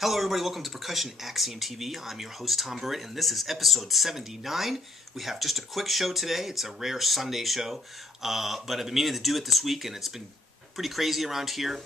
Hello, everybody. Welcome to Percussion Axiom TV. I'm your host, Tom Burritt, and this is episode 79. We have just a quick show today. It's a rare Sunday show, uh, but I've been meaning to do it this week, and it's been pretty crazy around here.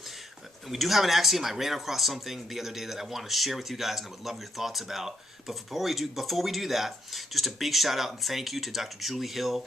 And we do have an axiom. I ran across something the other day that I want to share with you guys, and I would love your thoughts about. But before we do, before we do that, just a big shout out and thank you to Dr. Julie Hill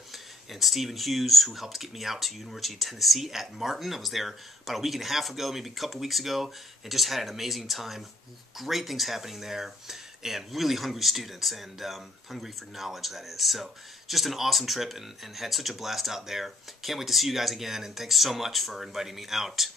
and Stephen Hughes, who helped get me out to University of Tennessee at Martin. I was there about a week and a half ago, maybe a couple weeks ago, and just had an amazing time. Great things happening there, and really hungry students, and um, hungry for knowledge, that is. So just an awesome trip, and, and had such a blast out there. Can't wait to see you guys again, and thanks so much for inviting me out.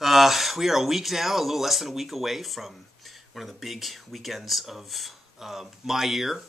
Uh, we are a week now, a little less than a week away from one of the big weekends of uh, my year.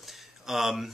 Um,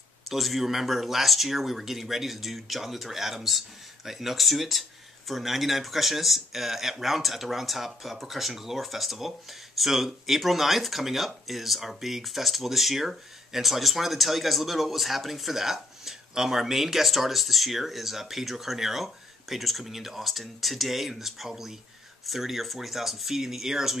those of you remember last year we were getting ready to do John Luther Adams uh, Inuksuit for 99 percussionists uh, at Round at the Round Top uh, Percussion Galore Festival. So April 9th coming up is our big festival this year, and so I just wanted to tell you guys a little bit about what was happening for that. Um, our main guest artist this year is uh, Pedro Carneiro. Pedro's coming into Austin today, and there's probably 30 or 40,000 feet in the air as we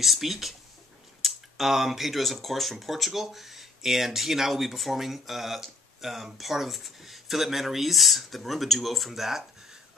speak. Um, Pedro is, of course, from Portugal, and he and I will be performing uh, um, part of Philip Manoury's, the marimba duo from that.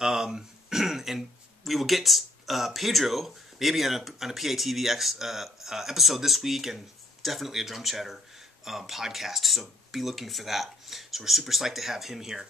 Um, and we will get uh, Pedro maybe on a, on a PATV uh, uh, episode this week and definitely a DrumChattr um, podcast. So be looking for that. So we're super psyched to have him here.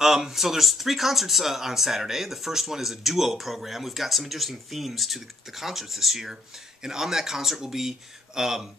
Um, so there's three concerts uh, on Saturday. The first one is a duo program. We've got some interesting themes to the, the concerts this year. And on that concert will be um,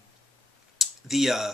the uh,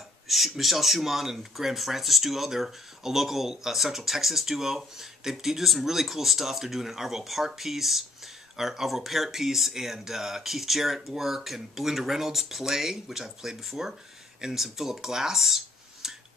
Michelle Schumann and Graham Francis duo. They're a local uh, Central Texas duo. They, they, do some really cool stuff. They're doing an Arvo Part piece, or Arvo Pärt piece, and uh, Keith Jarrett work, and Belinda Reynolds play, which I've played before, and some Philip Glass.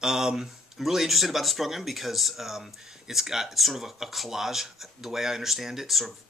Um, I'm really interested about this program because um, it's got it's sort of a, a, collage, the way I understand it, sort of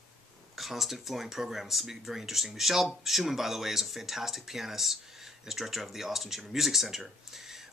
constant flowing program. Will be very interesting. Michelle Schumann, by the way, is a fantastic pianist and is director of the Austin Chamber Music Center.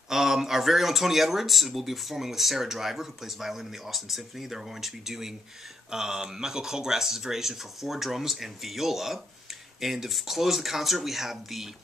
Um, our very own Tony Edwards will be performing with Sarah Driver, who plays violin in the Austin Symphony. They're going to be doing um, Michael Colgrass's variation for four drums and viola. And to close the concert, we have the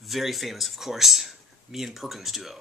very famous, of course, Meehan/Perkins duo.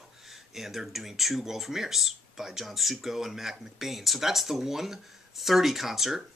And they're doing two world premieres by John Supko and Mac McBain. So that's the 1.30 concert.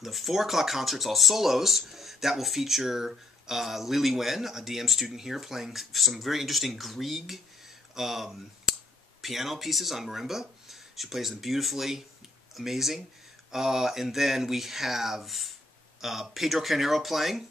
The 4 o'clock concert's all solos. That will feature uh, Lily Wen, a DM student here, playing some very interesting Grieg um, piano pieces on marimba. She plays them beautifully, amazing. Uh, and then we have uh, Pedro Carneiro playing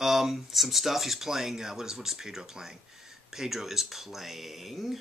um, some stuff. He's playing, uh, what, is, what is Pedro playing? Pedro is playing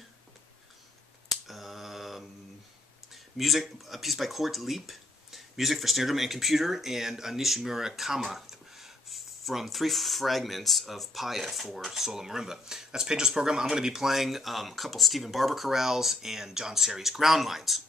um, music, a piece by Cort Lippe, music for snare drum and computer, and Nishimura Kama from three fragments of Paya for solo marimba. That's Pedro's program. I'm going to be playing um, a couple Stephen Barber chorales and John Serry's ground lines.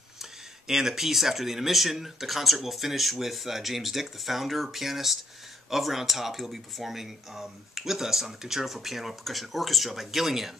And the piece after the intermission, the concert will finish with uh, James Dick, the founder, pianist of Round Top. He'll be performing um, with us on the Concerto for Piano and Percussion Orchestra by Gillingham.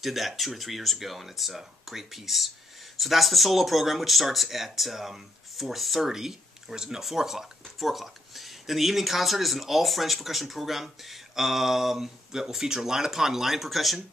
Did that two or three years ago, and it's a great piece. So that's the solo program, which starts at um, 4.30, or is it, no, 4 o'clock, 4 o'clock. Then the evening concert is an all-French percussion program um, that will feature line upon line percussion,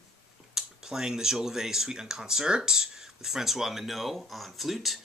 playing the Jolivet Suite en Concert with Francois Minot on flute,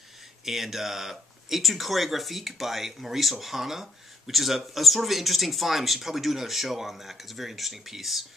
and uh, Etude Chorégraphique by Maurice Ohana, which is a, a, sort of an interesting find. We should probably do another show on that because it's a very interesting piece.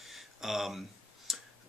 Um,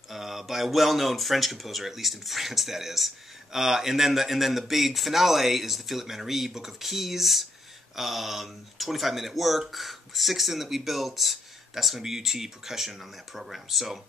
uh, by a well-known French composer, at least in France, that is. Uh, and then the and then the big finale is the Philippe Manoury Book of Keys, um, 25 minute work, sixxen that we built. That's going to be UT percussion on that program. So,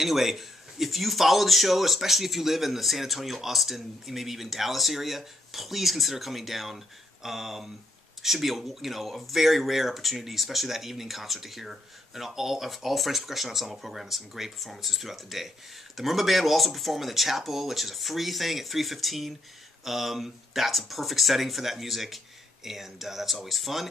anyway, if you follow the show, especially if you live in the San Antonio, Austin, maybe even Dallas area, please consider coming down. Um, should be a you know a very rare opportunity, especially that evening concert, to hear an all of all French percussion ensemble program and some great performances throughout the day. The marimba band will also perform in the chapel, which is a free thing at 3:15. Um, that's a perfect setting for that music and uh, that's always fun.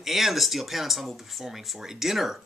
And the Steel Pan Ensemble will be performing for a dinner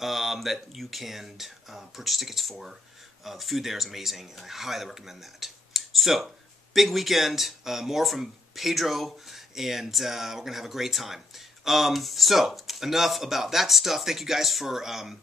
um, that you can uh, purchase tickets for. Uh, the food there is amazing, and I highly recommend that. So, big weekend, uh, more from Pedro, and uh, we're going to have a great time. Um, so, enough about that stuff. Thank you guys for um,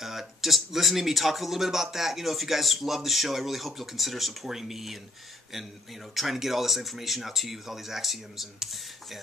uh, just listening to me talk a little bit about that. You know, if you guys love the show, I really hope you'll consider supporting me and and you know trying to get all this information out to you with all these axioms and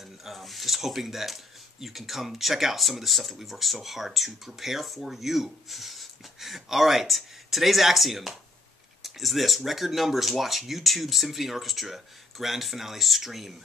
and um, just hoping that you can come check out some of the stuff that we've worked so hard to prepare for you. all right, today's axiom is this: record numbers watch YouTube Symphony Orchestra grand finale stream.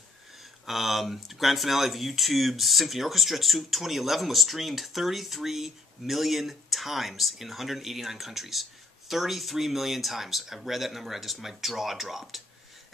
Um, grand finale of YouTube's Symphony Orchestra 2011 was streamed 33 million times in 189 countries. 33 million times. I read that number, I just my jaw dropped.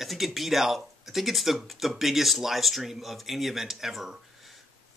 I think it beat out. I think it's the the biggest live stream of any event ever,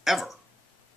ever.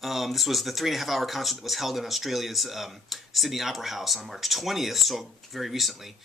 Um, this was the three and a half hour concert that was held in Australia's um, Sydney Opera House on March 20th, so very recently.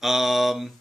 Um,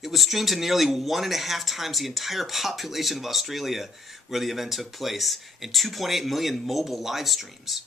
it was streamed to nearly one and a half times the entire population of Australia where the event took place, and 2.8 million mobile live streams.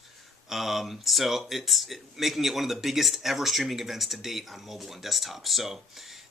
Um, so it's it, making it one of the biggest ever streaming events to date on mobile and desktop. So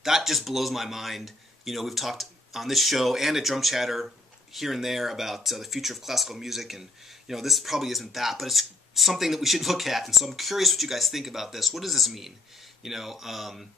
that just blows my mind. You know, we've talked on this show and at DrumChattr here and there about uh, the future of classical music, and you know, this probably isn't that, but it's something that we should look at. And so I'm curious what you guys think about this. What does this mean? You know, um,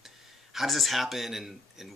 how does this happen, and and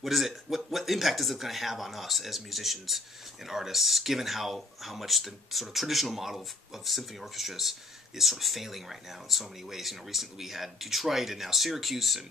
what is it? What what impact is it going to have on us as musicians and artists, given how how much the sort of traditional model of, of symphony orchestras is sort of failing right now in so many ways. You know, recently we had Detroit and now Syracuse, and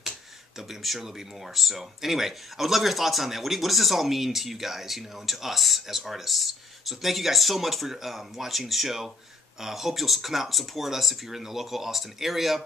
be I'm sure there'll be more. So anyway, I would love your thoughts on that. What, do you, what does this all mean to you guys? You know, and to us as artists. So thank you guys so much for um, watching the show. Uh, hope you'll come out and support us if you're in the local Austin area.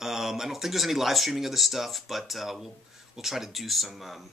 Um, I don't think there's any live streaming of this stuff, but uh, we'll we'll try to do some um,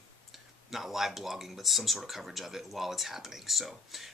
not live blogging, but some sort of coverage of it while it's happening. So,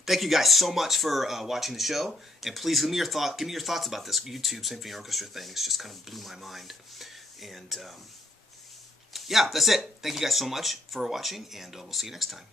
thank you guys so much for uh, watching the show, and please give me your thought. Give me your thoughts about this YouTube Symphony Orchestra thing. It's just kind of blew my mind, and um, yeah, that's it. Thank you guys so much for watching, and uh, we'll see you next time.